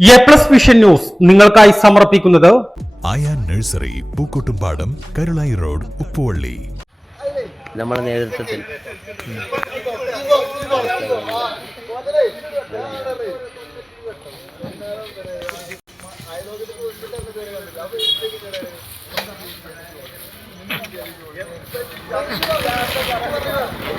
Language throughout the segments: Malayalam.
എ പ്ലസ് വിഷൻ ന്യൂസ് നിങ്ങൾക്കായി സമർപ്പിക്കുന്നത് ആയാൻ നഴ്സറി പൂക്കോട്ടുംപാടം കരുളായി റോഡ് ഉപ്പുവള്ളി. നമ്മുടെ നേതൃത്വത്തിൽ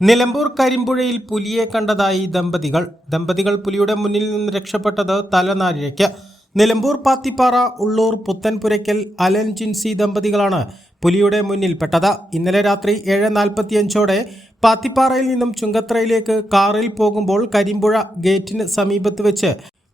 നിലമ്പൂർ കരിമ്പുഴയിൽ പുലിയെ കണ്ടതായി ദമ്പതികൾ. ദമ്പതികൾ പുലിയുടെ മുന്നിൽ നിന്ന് രക്ഷപ്പെട്ടത് തലനാരിഴയ്ക്ക്. നിലമ്പൂർ പാത്തിപ്പാറ ഉള്ളൂർ പുത്തൻപുരയ്ക്കൽ അലൻ ജിൻസി ദമ്പതികളാണ് പുലിയുടെ മുന്നിൽപ്പെട്ടത്. ഇന്നലെ രാത്രി ഏഴ് നാൽപ്പത്തിയഞ്ചോടെ പാത്തിപ്പാറയിൽ നിന്നും ചുങ്കത്രയിലേക്ക് കാറിൽ പോകുമ്പോൾ കരിമ്പുഴ ഗേറ്റിന് സമീപത്ത് വെച്ച്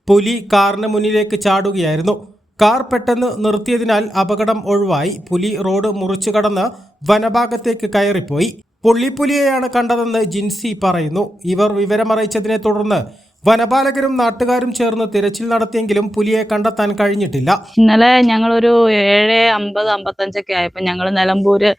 പുലി കാറിന് മുന്നിലേക്ക് ചാടുകയായിരുന്നു. കാർ പെട്ടെന്ന് നിർത്തിയതിനാൽ അപകടം ഒഴിവായി. പുലി റോഡ് മുറിച്ചു കടന്ന് വനഭാഗത്തേക്ക് കയറിപ്പോയി. പുള്ളിപ്പുലിയെയാണ് കണ്ടതെന്ന് ജിൻസി പറയുന്നു. ഇവർ വിവരമറിയിച്ചതിനെ തുടർന്ന് വനപാലകരും നാട്ടുകാരും ചേർന്ന് തിരച്ചിൽ നടത്തിയെങ്കിലും പുലിയെ കണ്ടെത്താൻ കഴിഞ്ഞിട്ടില്ല. ഇന്നലെ ഞങ്ങളൊരു ഏഴ് അമ്പത് അമ്പത്തഞ്ചൊക്കെ ആയപ്പോൾ ഞങ്ങൾ നിലമ്പൂര്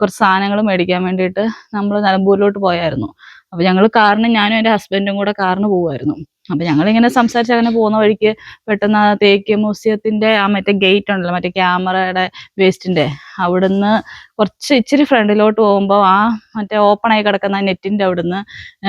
കുറച്ച് സാധനങ്ങൾ മേടിക്കാൻ വേണ്ടിയിട്ട് നമ്മൾ നിലമ്പൂരിലോട്ട് പോയായിരുന്നു. അപ്പോൾ ഞങ്ങൾ കാറിന് ഞാനും എന്റെ ഹസ്ബൻഡും കൂടെ കാറിന് പോകുമായിരുന്നു അപ്പോൾ ഞങ്ങളിങ്ങനെ സംസാരിച്ച് അങ്ങനെ പോകുന്ന വഴിക്ക് പെട്ടെന്ന് ആ തേക്ക് മ്യൂസിയത്തിന്റെ ആ മറ്റേ ഗേറ്റ് ഉണ്ടല്ലോ മറ്റേ ക്യാമറയുടെ വേസ്റ്റിന്റെ അവിടുന്ന് കുറച്ച് ഇച്ചിരി ഫ്രണ്ടിലോട്ട് പോകുമ്പോൾ ആ മറ്റേ ഓപ്പൺ ആയി കിടക്കുന്ന നെറ്റിന്റെ അവിടുന്ന്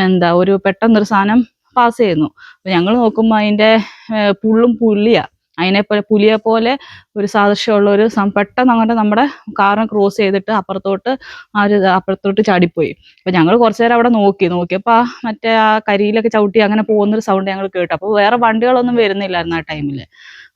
എന്താ ഒരു പെട്ടെന്നൊരു സാധനം പാസ് ചെയ്യുന്നു. അപ്പോൾ ഞങ്ങൾ നോക്കുമ്പോൾ അതിന്റെ ഏർ പുള്ളും പുള്ളിയാ. അതിനെ പോലെ പുലിയെ പോലെ ഒരു സാദൃശ്യമുള്ള ഒരു പെട്ടെന്ന് അങ്ങോട്ട് നമ്മുടെ കാറിനെ ക്രോസ് ചെയ്തിട്ട് അപ്പുറത്തോട്ട് ആ ഒരു അപ്പുറത്തോട്ട് ചാടിപ്പോയി. അപ്പൊ ഞങ്ങൾ കുറച്ചു നേരം അവിടെ നോക്കി. നോക്കിയപ്പോൾ ആ മറ്റേ ആ കരിയിലൊക്കെ ചവിട്ടി അങ്ങനെ പോകുന്നൊരു സൗണ്ട് ഞങ്ങൾ കേട്ടു. അപ്പോൾ വേറെ വണ്ടികളൊന്നും വരുന്നില്ലായിരുന്നു ആ ടൈമിൽ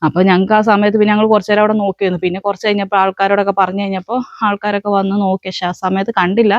അപ്പൊ ഞങ്ങൾക്ക് ആ സമയത്ത് പിന്നെ ഞങ്ങൾ കുറച്ചു നേരം അവിടെ നോക്കിയിരുന്നു. പിന്നെ കുറച്ച് കഴിഞ്ഞപ്പോൾ ആൾക്കാരോടൊക്കെ പറഞ്ഞു കഴിഞ്ഞപ്പോൾ ആൾക്കാരൊക്കെ വന്ന് നോക്കി. പക്ഷെ ആ സമയത്ത് കണ്ടില്ല.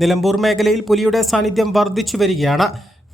നിലമ്പൂർ മേഖലയിൽ പുലിയുടെ സാന്നിധ്യം വർദ്ധിച്ചു വരികയാണ്.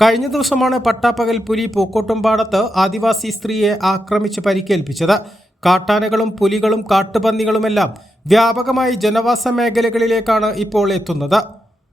കഴിഞ്ഞ ദിവസമാണ് പട്ടാപ്പകൽ പുലി പൂക്കോട്ടുംപാടത്ത് ആദിവാസി സ്ത്രീയെ ആക്രമിച്ച് പരിക്കേൽപ്പിച്ചത്. കാട്ടാനകളും പുലികളും കാട്ടുപന്നികളുമെല്ലാം വ്യാപകമായി ജനവാസ മേഖലകളിലേക്കാണ് ഇപ്പോൾ എത്തുന്നത്.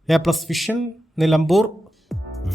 A plus vision Nilambur.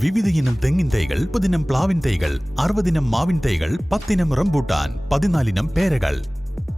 വിവിധയിനം തെങ്ങിൻ തൈകൾ മുപ്പതിനം പ്ലാവിൻ തൈകൾ അറുപതിനം മാവിൻ തൈകൾ പത്തിനം റംബൂട്ടാൻ പതിനാലിനം പേരകൾ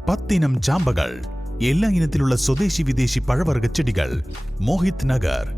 പത്തിനം ചാമ്പകൾ എല്ലാ ഇനത്തിലുള്ള സ്വദേശി വിദേശി പഴവർഗ ചെടികൾ. മോഹിത് നഗർ.